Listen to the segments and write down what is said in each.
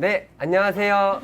네, 안녕하세요.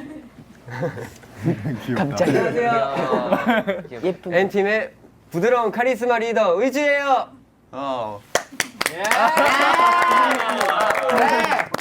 갑자기 예쁜 N팀의 부드러운 카리스마 리더 의지예요. 어.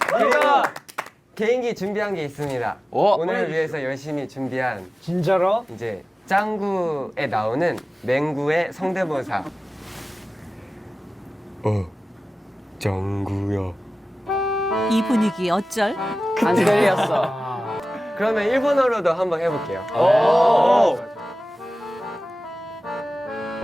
그리고 개인기 준비한 게 있습니다. 오늘을 위해서 열심히 준비한 진짜로? 이제 짱구에 나오는 맹구의 성대모사. 어, 짱구야. 이 분위기 어쩔? 안 들렸어. 그러면 일본어로도 한번 해볼게요. 오.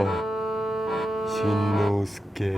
어, 신노스케.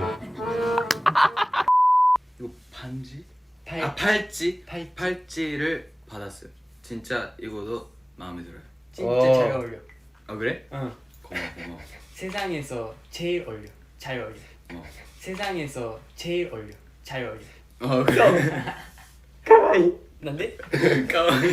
이거 반지? 아 팔찌? 팔찌를 받았어요. 진짜 이거도 마음에 들어요. 진짜 잘 어울려. 아 그래? 응. 고마워 고마워. 세상에서 제일 어울려. 잘 어울려. 어. 세상에서 제일 어울려. 잘 어울려. あわかるわい。いなんで？かわい。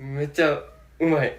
いめっちゃうまい。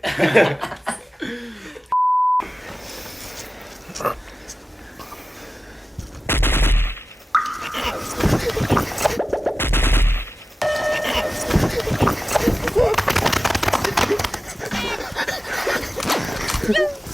Yeah.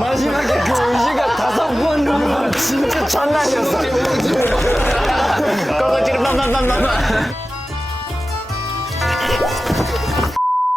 마지막에 그 의지가 다섯 번 누르면 진짜 장난이었어. 꺼거지를 빰빰빰빰.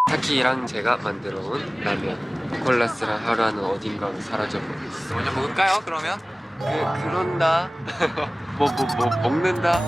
타키랑 제가 만들어 온 라면. 콜라스랑 하루는 어딘가로 사라져 버렸어. 먼저 먹을까요? 그러면? 그 그런다. 뭐 뭐 뭐 먹는다.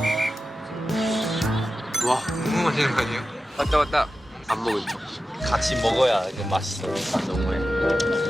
와 너무 맛있는 거 아니에요? 왔다 왔다. 안 먹을 척. 같이 먹어야 이게 맛있어. 아, 너무해.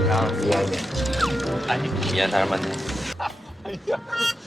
야 미안해. 아니 미안 닮았네.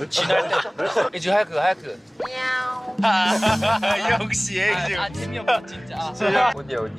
지날 때 이제 하야크 하야크. 역시 애기. 아, 재미없어 진짜. 어디 어디.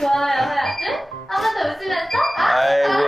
좋아요. 하나 둘 한 번 더 웃으면서. 아, 아이고.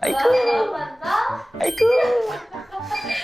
아이고. 좋아요. 한 번 더. 아이고.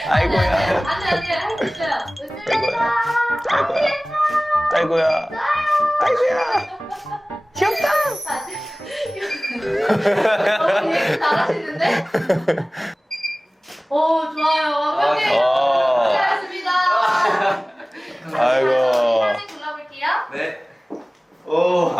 아이고야. 안 돼 안 돼 할 수 있어요 웃으면서. 아이고야. 아이고야. 아이고야. 귀엽다 어, 되게 잘하시는데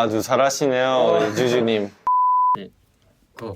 아주 잘하시네요, 우리 주주님. 그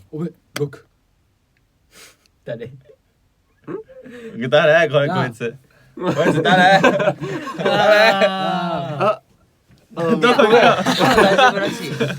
따라해, 거의 거이츠. 거이츠 따라해. 따라해. 너 그거야.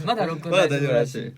まだ録まだ大丈夫らしい。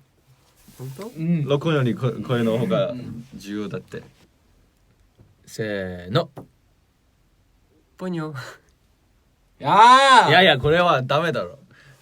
録音よりこ声の方が重要だって。せーの。ポニョ。やいやいや、これはダメだろ。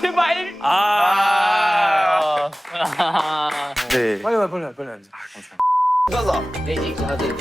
제발. 아. 아. 네. 빨리 와, 빨리 와, 빨리 와. 가자. 매직 하드.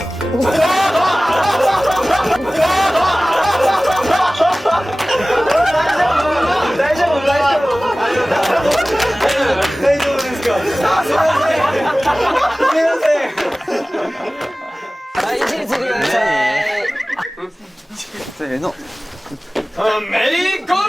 아메리카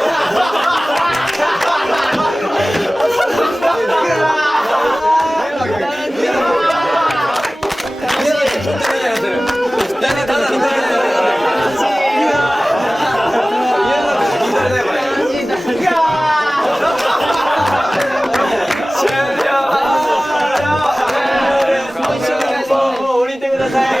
くださ。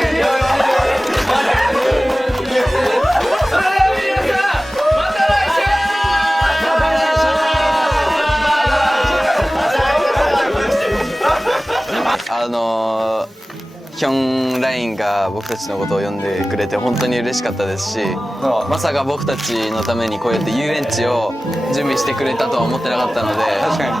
ヒョンラインが僕たちのことを呼んでくれて本当に嬉しかったですしまさか僕たちのためにこうやって遊園地を準備してくれたとは思ってなかったので確か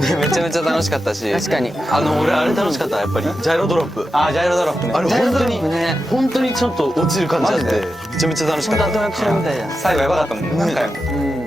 に。で めちゃめちゃ楽しかったし確かに。あの俺あれ楽しかった？やっぱり。ジャイロドロップ。あジャイロドロップね。あれ本当にね。本当にちょっと落ちる感じあってめちゃめちゃ楽しかった。アトラクションみたいじゃん。最後やばかったもん何回も。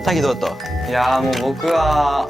タキどうだった？いやーもう僕は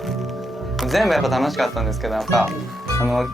全部やっぱ楽しかったんですけどやっぱあの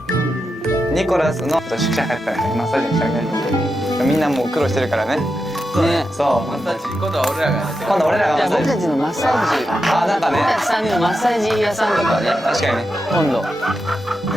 ニコラスの宿舎ったらマッサージにしてあげるみんなもう苦労してるからね。ね、そう。マッサージ今度は俺らが。今度俺らがマッサージ。僕たちのマッサージあなんかね。僕たちのマッサージ屋さんとかね。確かに。ね今度。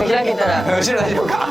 開けたら。後ろ大丈夫か。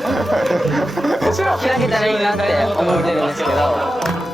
後ろ開けたらいいなって思ってるんですけど。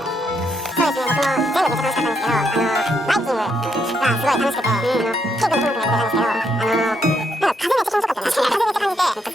そ楽しかったんですけどあのバイキングがすごい楽しくて、うん、結構たんですけどあの風風て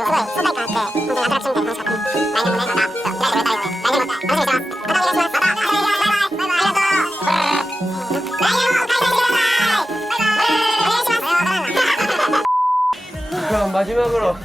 그럼 마지막으로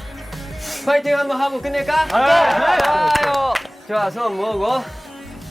파이팅 한번 하고 끝낼까? 좋아요. 좋아, 손 모으고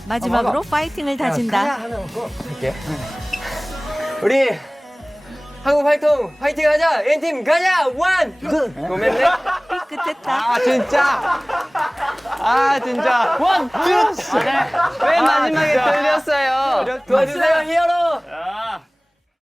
마지막으로 파이팅을 다진다. 하나 먹고 갈게. 우리 한국 활동 파이팅 하자. N팀 가자. 원. 고맙네. 삐끗했다. 아 진짜 아 진짜 원투 왜 마지막에 돌렸어요 도와주세요, 히어로.